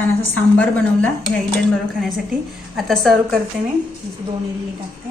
छान असा सांबार बनवला ह्या इडल्यांबरोबर खाण्यासाठी. आता सर्व करते मी. इथे दोन इडली टाकते.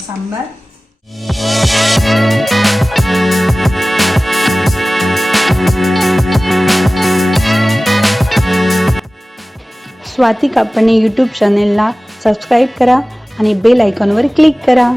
सांबार. स्वाती कापणे यूट्यूब चॅनेलला सबस्क्राईब करा आणि बेल आयकॉनवर क्लिक करा.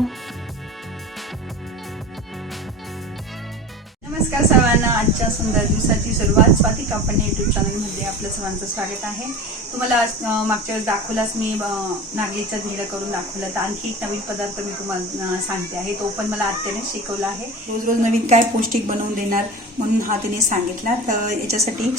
सुंदर दिवसाची सुरुवात स्वाती कापडणे युट्यूब चॅनलमध्ये आपलं सर्वांचं स्वागत आहे. तुम्हाला आज, मागच्या वेळेस दाखवलाच मी नागलीचा धिरं करून दाखवलं तर आणखी एक नवीन पदार्थ मी तुम्हाला सांगते आहे. तो पण मला आत्याने शिकवला आहे. रोज रोज नवीन काय पौष्टिक बनवून देणार म्हणून हा तिने सांगितला. तर याच्यासाठी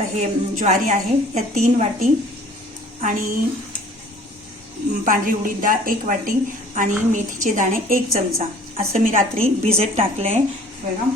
हे ज्वारी आहे. या तीन वाटी आणि पांढरी उडीद डाळ एक वाटी आणि मेथीचे दाणे एक चमचा. असं मी रात्री भिजत टाकलं आहे बघा.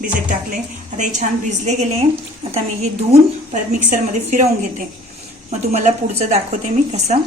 भिजत टाकले. आता हे छान भिजले गेले. आता मी हे धुवून परत मिक्सरमध्ये फिरवून घेते. मग तुम्हाला पुढचं दाखवते मी कसं.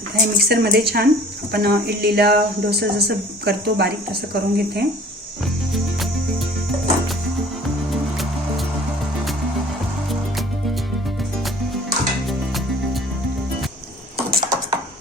आता हे मिक्सरमध्ये छान आपण इडलीला डोसा जसं करतो बारीक तसं करून घेते.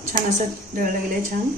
छान असं दळलं गेलं छान.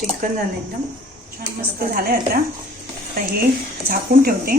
चिकन झालं एकदम. छान मस्त झालं आता. आता हे झाकून ठेवते.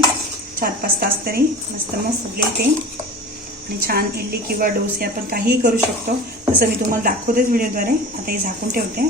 चार पाच तास तरी मस्त मग फुगले ते आणि छान इडली किंवा डोसे आपण काहीही करू शकतो. तसं मी तुम्हाला दाखवतेच व्हिडिओद्वारे. आता हे झाकून ठेवते.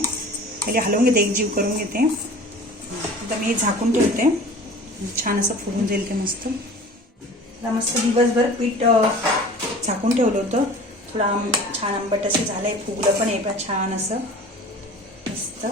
पहिले हलवून घेते एक जीव करून घेते. आता मी हे झाकून ठेवते. छान असं फुगून जाईल ते मस्त. आता मस्त दिवसभर पीठ झाकून ठेवलं होतं. थोडं आंब छान आंबट असं झालं आहे फुगलं पण आहे छान असं. मस्त.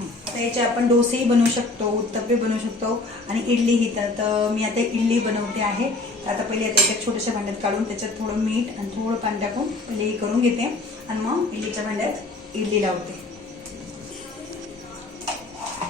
आता याचे आपण डोसेही बनवू शकतो उत्तप्पे बनवू शकतो आणि इडली ही तर तर मी आता इडली बनवते आहे. तर आता पहिले आता एका छोट्याशा भांड्यात काढून त्याच्यात थोडं मीठ आणि थोडं पाणी टाकून पहिले हे करून घेते आणि मग इडलीच्या भांड्यात इडली लावते.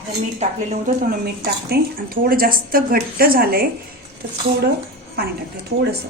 तर मीठ टाकलेलं होतं थोडं मीठ टाकते आणि थोडं जास्त घट्ट झालंय तर थोडं पाणी टाकते थोडंसं.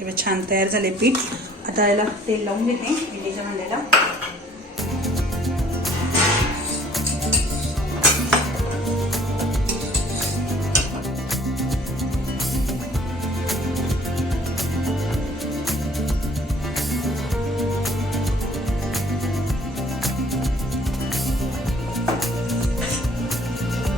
तेव्हा छान तयार झाले पीठ. आता याला तेल लावून घेते इडलीच्या भांड्याला.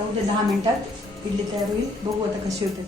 आता उद्या दहा मिनटात इडली तयार होईल. बघू आता कशी होते.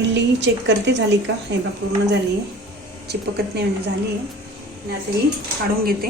इडली चेक करते झाली का? हे बा पूर्ण झाली आहे. चिपकत नाही म्हणजे झाली आहे. आणि आता ही काढून घेते.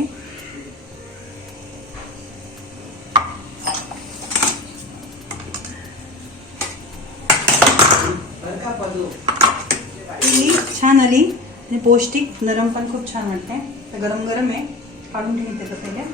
इडली छान आली. आणि पौष्टिक नरम पण खूप छान वाटते. तर गरम गरम आहे. काढून ठेवते तर पहिल्या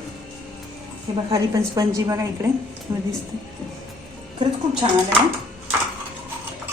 हे बघा खाली पण स्पंजी बघा इकडे. दिसते खरंच खूप छान आलं आहे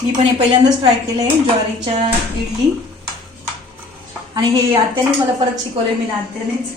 मी पण हे पहिल्यांदाच ट्राय केलं आहे ज्वारीच्या इडली. आणि हे आत्याने मला परत शिकवलंय मी ना आत्यानेच.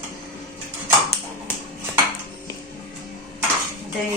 ते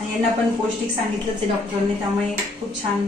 आणि यांना पण पौष्टिक सांगितलंच आहे डॉक्टरांनी त्यामुळे खूप छान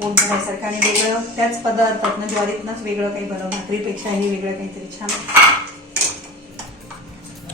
पोट भरायसारखं आणि वेगळं त्याच पदार्थातनं ज्वारीतनंच वेगळं काही बनव भाकरीपेक्षा हे वेगळं काहीतरी छान.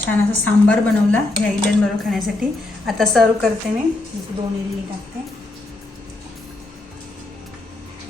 छान असा सांबार बनवला ह्या इडल्यांबरोबर खाण्यासाठी. आता सर्व करते मी. दोन इडली टाकते.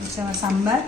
याच्यावर सांबार.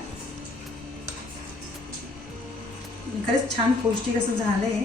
खरंच छान पौष्टिक असं झालं आहे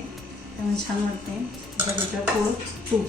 त्यामुळे छान वाटते त्याच्यात थोडं तूप.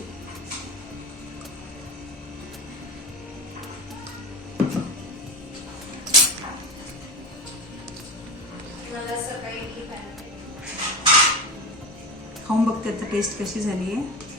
खाऊन बघते आता टेस्ट कशी झाली आहे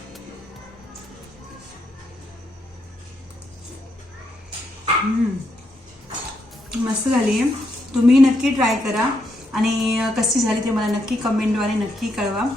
मस्त झाली. आहे तुम्ही नक्की ट्राय करा. आणि कशी झाली ते मला नक्की कमेंटद्वारे नक्की कळवा.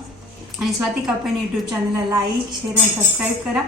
आणि स्वाती कापेन यूट्यूब चॅनलला लाईक शेअर आणि सबस्क्राईब करा.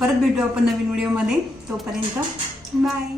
परत भेटू आपण नवीन व्हिडिओमध्ये तोपर्यंत बाय